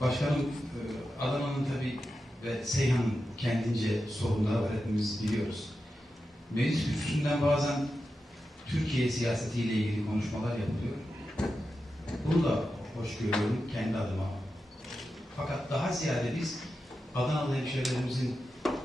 Başkanım, e, Adana'nın tabii ve Seyhan'ın kendince sorunları var, hepimiz biliyoruz. Meclis kürsüsünden bazen Türkiye siyasetiyle ilgili konuşmalar yapılıyor. Bunu da hoş görüyorum kendi adıma. Fakat daha ziyade biz Adanalı hemşehrilerimizin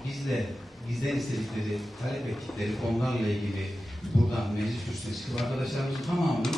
bizle bizden istedikleri, talep ettikleri konularla ilgili buradan meclis kürsüsüne çıkıp arkadaşlarımızın tamamının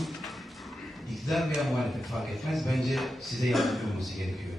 iktidar veya muhalefet fark etmez. Bence size yardımcı olması gerekiyor.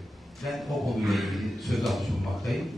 Ben o konuyla ilgili söz almış bulunmaktayım.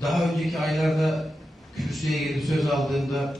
Daha önceki aylarda kürsüye gelip söz aldığımda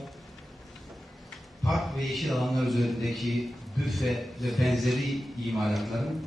park ve yeşil alanlar üzerindeki büfe ve benzeri imalatların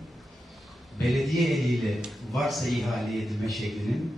belediye eliyle varsa ihale edilme şeklinin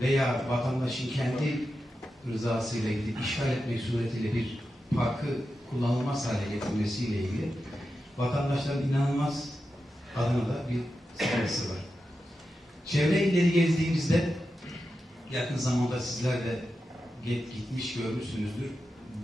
veya vatandaşın kendi rızasıyla gidip işgal etmek suretiyle bir parkı kullanılmaz hale getirmesiyle ilgili vatandaşların inanılmaz Adana'da bir sıkıntısı var. Çevre illeri gezdiğimizde yakın zamanda sizler de git- gitmiş görmüşsünüzdür.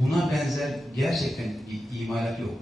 Buna benzer gerçekten imalat yok.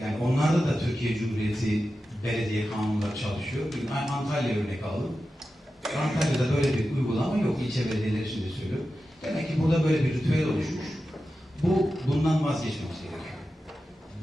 Yani onlarda da Türkiye Cumhuriyeti belediye kanunları çalışıyor. Antalya örnek aldım. Antalya'da böyle bir uygulama yok. İlçe belediyeleri için de söylüyorum. Demek ki burada böyle bir ritüel oluşmuş. Bu bundan vazgeçmemiz gerekiyor.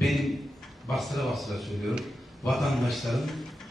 Benim bastıra bastıra söylüyorum. Vatandaşların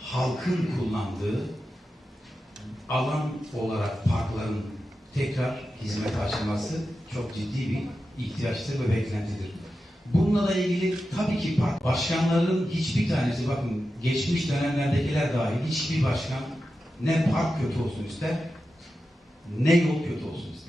halkın kullandığı alan olarak parkların tekrar hizmete açılması çok ciddi bir ihtiyaçtır ve beklentidir. Bununla da ilgili tabii ki park başkanların hiçbir tanesi bakın geçmiş dönemlerdekiler dahil hiçbir başkan ne park kötü olsun ister ne yol kötü olsun ister.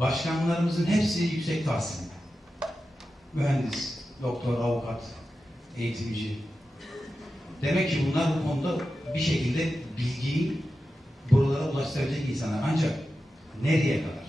Başkanlarımızın hepsi yüksek tahsil. Mühendis, doktor, avukat, eğitimci. Demek ki bunlar bu konuda bir şekilde bilgiyi buralara ulaştırabilecek insanlar. Ancak nereye kadar?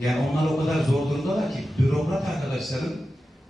Yani onlar o kadar zor durumdalar ki bürokrat arkadaşların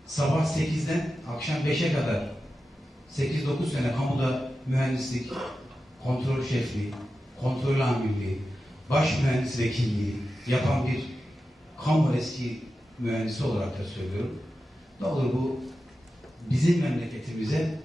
sabah 8'den akşam 5'e kadar 8-9 sene kamuda mühendislik, kontrol şefliği, kontrol amirliği, baş mühendis vekilliği yapan bir kamu eski mühendisi olarak da söylüyorum. Ne olur bu bizim memleketimize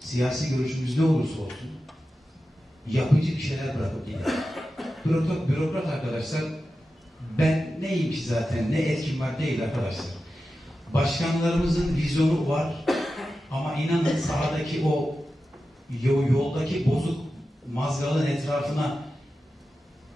siyasi görüşümüz ne olursa olsun yapıcı bir şeyler bırakıp gidelim. Bürokrat, bürokrat arkadaşlar ben neyim ki zaten ne etkim var değil arkadaşlar. Başkanlarımızın vizyonu var ama inanın sahadaki o yo- yoldaki bozuk mazgalın etrafına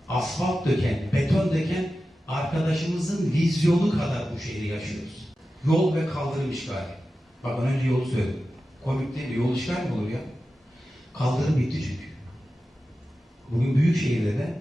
asfalt döken, beton döken arkadaşımızın vizyonu kadar bu şehri yaşıyoruz. Yol ve kaldırım işgali. Bak ben önce yolu söyledim. Komik değil mi? Yol işgal mi olur ya? Kaldırım bitti çünkü. Bugün büyük şehirde de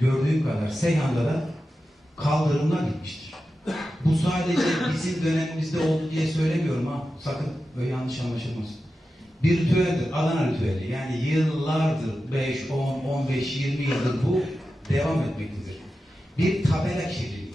gördüğüm kadar Seyhan'da da kaldırımlar bitmiştir. Bu sadece bizim dönemimizde oldu diye söylemiyorum ha. Sakın böyle yanlış anlaşılmasın. Bir ritüeldir, Adana ritüeli. Yani yıllardır, 5, 10, 15, 20 yıldır bu devam etmektedir. Bir tabela kirliliği.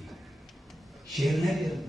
Şehrin her yerinde.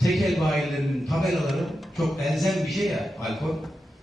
Tekel bayilerinin tabelaları çok elzem bir şey ya, alkol.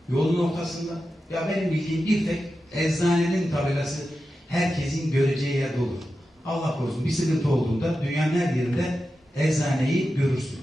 Yolun ortasında. Ya benim bildiğim bir tek eczanenin tabelası herkesin göreceği yerde olur. Allah korusun bir sıkıntı olduğunda dünyanın her yerinde eczaneyi görürsünüz.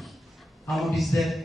Ama bizde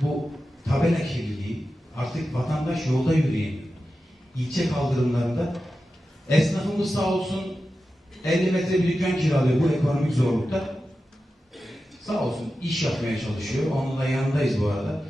bu tabela kirliliği artık vatandaş yolda yürüyemiyor. İlçe kaldırımlarında esnafımız sağ olsun 50 metre bir dükkan kiralıyor bu ekonomik zorlukta. Sağ olsun iş yapmaya çalışıyor. Onun da yanındayız bu arada.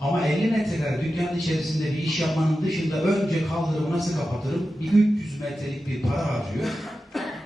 Ama 50 metrekare dükkanın içerisinde bir iş yapmanın dışında önce kaldırımı nasıl kapatırım? Bir 300 metrelik bir para harcıyor.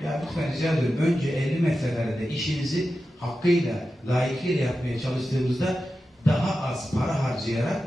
Ya lütfen rica ediyorum. Önce 50 metrekarede işinizi hakkıyla, layıkıyla yapmaya çalıştığımızda daha az para harcayarak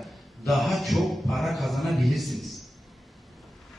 daha çok para kazanabilirsiniz.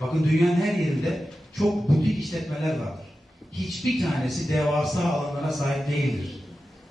Bakın dünyanın her yerinde çok butik işletmeler vardır. Hiçbir tanesi devasa alanlara sahip değildir.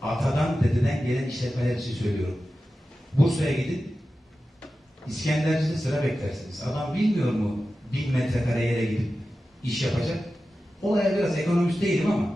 Atadan, dededen gelen işletmeler için söylüyorum. Bursa'ya gidin, İskenderci'de sıra beklersiniz. Adam bilmiyor mu bin metrekare yere gidip iş yapacak? Olaya biraz ekonomist değilim ama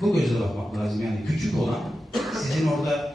bu gözle bakmak lazım. Yani küçük olan sizin orada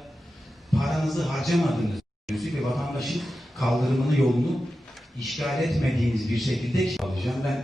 paranızı harcamadığınız ve vatandaşın kaldırımını yolunu işgal etmediğiniz bir şekilde alacağım. Ben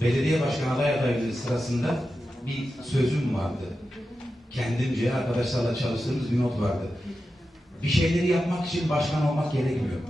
belediye başkan aday adaylığı sırasında bir sözüm vardı. Kendimce arkadaşlarla çalıştığımız bir not vardı. Bir şeyleri yapmak için başkan olmak gerekmiyor.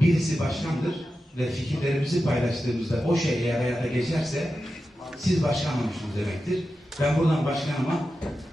Birisi başkandır, ve fikirlerimizi paylaştığımızda o şey eğer hayata geçerse siz başkanlamışsınız demektir. Ben buradan başkanıma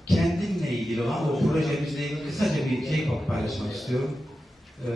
kendimle ilgili olan o projemizle ilgili kısaca bir şey paylaşmak istiyorum. Ee,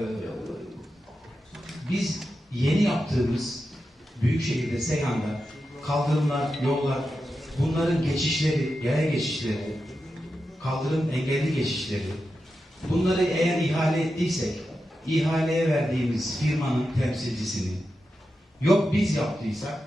biz yeni yaptığımız Büyükşehir'de, Seyhan'da kaldırımlar, yollar, bunların geçişleri, yaya geçişleri, kaldırım engelli geçişleri, bunları eğer ihale ettiysek, ihaleye verdiğimiz firmanın temsilcisini, yok biz yaptıysak,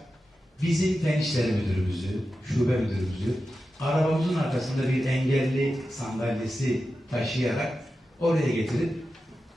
bizim fen işleri müdürümüzü, şube müdürümüzü, arabamızın arkasında bir engelli sandalyesi taşıyarak oraya getirip,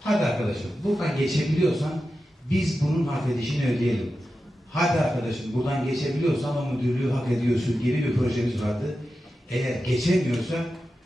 hadi arkadaşım buradan geçebiliyorsan biz bunun hak ödeyelim. Hadi arkadaşım buradan geçebiliyorsan o müdürlüğü hak ediyorsun gibi bir projemiz vardı. Eğer geçemiyorsa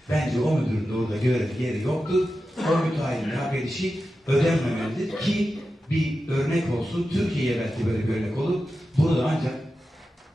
bence o müdürün de orada görev yeri yoktur. O müteahhitin hak edişi ödenmemelidir ki bir örnek olsun. Türkiye'ye belki böyle bir örnek olur. Bunu da ancak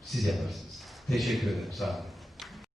siz yaparsınız. Teşekkür ederim. Sağ olun.